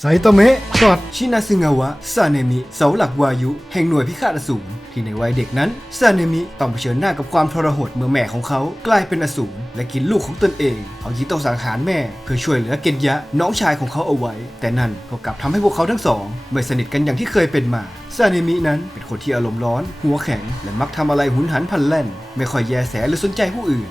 ไซตเมะกอดชินาซึงาวะซาเนมิเสาหลักวายุแห่งหน่วยพิฆาตอสูรที่ในวัยเด็กนั้นซาเนมิต้องเผชิญหน้ากับความทรหดเมื่อแม่ของเขากลายเป็นอสูรและกินลูกของตนเองเขาจึงต้องสังหารแม่เพื่อช่วยเหลือเกนยะน้องชายของเขาเอาไว้ แต่นั่นก็กลับทำให้พวกเขาทั้งสองไม่สนิทกันอย่างที่เคยเป็นมาซาเนมินั้นเป็นคนที่อารมณ์ร้อน หัวแข็งและมักทำอะไรหุนหันพลันแล่น ไม่ค่อยแยแสหรือสนใจผู้อื่น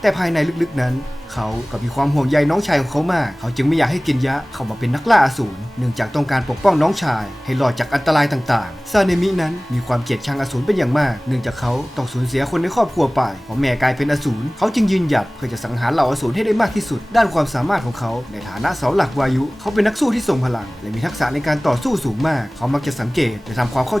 แต่ภายในลึกๆนั้น เขาก็มีความห่วงใยน้องชายของเขามาก เขาจึงไม่อยากให้กินยะเข้ามาเป็นนักล่าอสูรเนื่องจากต้องการปกป้องน้องชาย ให้รอดจากอันตรายต่างๆ ซาเนมินั้นมีความเกลียดชังอสูรเป็นอย่างมาก เนื่องจากเขาต้องสูญเสียคนในครอบครัวไปเพราะแม่กลายเป็นอสูรเขาจึงยืนหยัดเพื่อจะสังหารเหล่าอสูรให้ได้มากที่สุด ด้านความสามารถของเขา ในฐานะเสาหลักวายุ เขาเป็นนักสู้ที่ทรงพลัง และมีทักษะในการต่อสู้สูงมาก เขามักจะสังเกตและทำความเข้า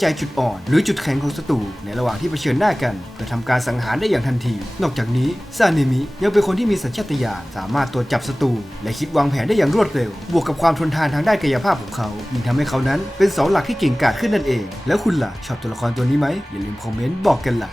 ใจจุดอ่อน หรือจุดแข็งของศัตรูในระหว่างที่เผชิญหน้ากัน เพื่อทำการสังหารได้อย่างทันที นอกจากนี้ซาเนมิยังเป็นคนที่มีสัญชาตญานสามารถตรวจจับศัตรูและคิดวางแผนได้อย่างรวดเร็ว บวกกับความทนทานทางด้านกายภาพของเขายิ่งทำให้เขานั้นเป็นเสาหลักที่เก่งกาจขึ้นนั่นเอง แล้วคุณล่ะชอบตัวละครตัวนี้ไหมอย่าลืมคอมเมนต์บอกกันล่ะ